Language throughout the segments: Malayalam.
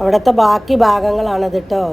അവിടുത്തെ ബാക്കി ഭാഗങ്ങളാണത് കേട്ടോ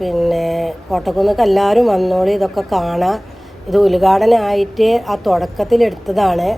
പിന്നെ കോട്ടക്കുന്നൊക്കെ എല്ലാവരും വന്നോളി ഇതൊക്കെ കാണാം. ഇത് ഉദ്ഘാടനമായിട്ട് ആ തുടക്കത്തിൽ എടുത്തതാണ്.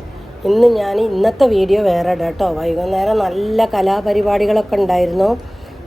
ഇന്ന് ഞാൻ ഇന്നത്തെ വീഡിയോ വേറെ ഇടാം കേട്ടോ. വൈകുന്നേരം നല്ല കലാപരിപാടികളൊക്കെ ഉണ്ടായിരുന്നു.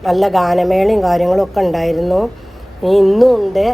നല്ല ഗാനമേളയും കാര്യങ്ങളൊക്കെ ഉണ്ടായിരുന്നു. ഇനി ഇന്നും ഉണ്ട്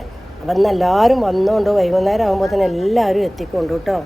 അപ്പം എല്ലാവരും വന്നുകൊണ്ട് വൈകുന്നേരം ആകുമ്പോൾ തന്നെ എല്ലാവരും എത്തിക്കൊണ്ടു കേട്ടോ.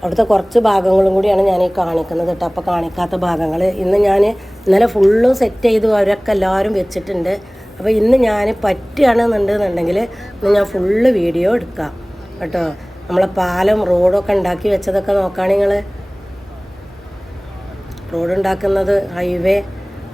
അവിടുത്തെ കുറച്ച് ഭാഗങ്ങളും കൂടിയാണ് ഞാൻ ഈ കാണിക്കുന്നത് കേട്ടോ. അപ്പോൾ കാണിക്കാത്ത ഭാഗങ്ങൾ ഇന്ന് ഞാൻ ഇന്നലെ ഫുള്ളും സെറ്റ് ചെയ്ത് അവരൊക്കെ എല്ലാവരും വെച്ചിട്ടുണ്ട്. അപ്പോൾ ഇന്ന് ഞാൻ പറ്റുകയാണെന്നുണ്ടെന്നുണ്ടെങ്കിൽ ഇന്ന് ഞാൻ ഫുള്ള് വീഡിയോ എടുക്കാം കേട്ടോ. നമ്മളെ പാലം റോഡൊക്കെ ഉണ്ടാക്കി വെച്ചതൊക്കെ നോക്കുകയാണെങ്കിൽ നിങ്ങൾ റോഡ് ഉണ്ടാക്കുന്നത് ഹൈവേ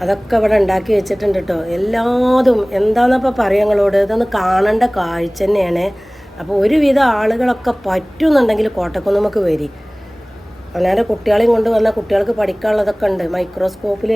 അതൊക്കെ ഇവിടെ ഉണ്ടാക്കി വെച്ചിട്ടുണ്ട് കേട്ടോ. എല്ലാതും എന്താണെന്നപ്പോൾ പറയാം നിങ്ങളോട്? ഇതൊന്ന് കാണേണ്ട കാഴ്ച തന്നെയാണ്. അപ്പോൾ ഒരുവിധ ആളുകളൊക്കെ പറ്റുന്നുണ്ടെങ്കിൽ കോട്ടക്കുന്നുമൊക്കെ വരി. അങ്ങനെ കുട്ടികളെയും കൊണ്ട് വന്നാൽ കുട്ടികൾക്ക് പഠിക്കാനുള്ളതൊക്കെ ഉണ്ട്. മൈക്രോസ്കോപ്പിൽ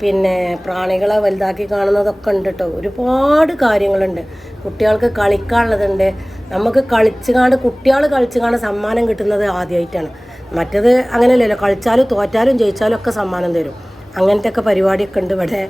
പിന്നെ പ്രാണികളെ വലുതാക്കി കാണുന്നതൊക്കെ ഉണ്ട് കേട്ടോ. ഒരുപാട് കാര്യങ്ങളുണ്ട്. കുട്ടികൾക്ക് കളിക്കാനുള്ളതുണ്ട്. നമുക്ക് കളിച്ചുകാണ്ട് കുട്ടികൾ കളിച്ചുകാണ്ട് സമ്മാനം കിട്ടുന്നത് ആദ്യമായിട്ടാണ്. മറ്റത് അങ്ങനെയല്ലല്ലോ. കളിച്ചാലും തോറ്റാലും ജയിച്ചാലും ഒക്കെ സമ്മാനം തരും. അങ്ങനത്തെ ഒക്കെ പരിപാടിയൊക്കെ ഉണ്ട് ഇവിടെ.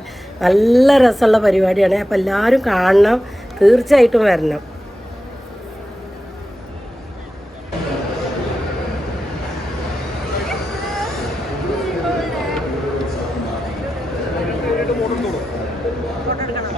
നല്ല രസമുള്ള പരിപാടിയാണ്. അപ്പോൾ എല്ലാവരും കാണണം. തീർച്ചയായിട്ടും വരണം.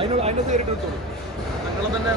അതിനോട് അതിനകത്ത് കയറിയിട്ട് എടുത്തോളൂ ഞങ്ങൾ തന്നെ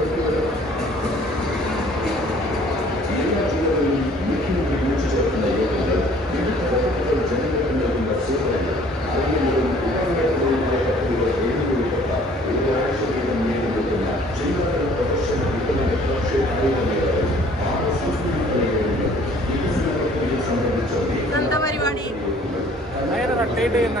റൊട്ടേറ്റ് ചെയ്യുന്ന?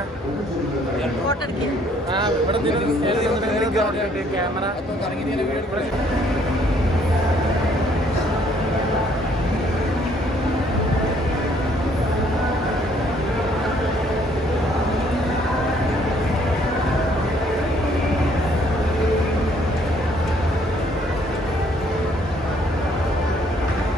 ആ ഇവിടെ ക്യാമറ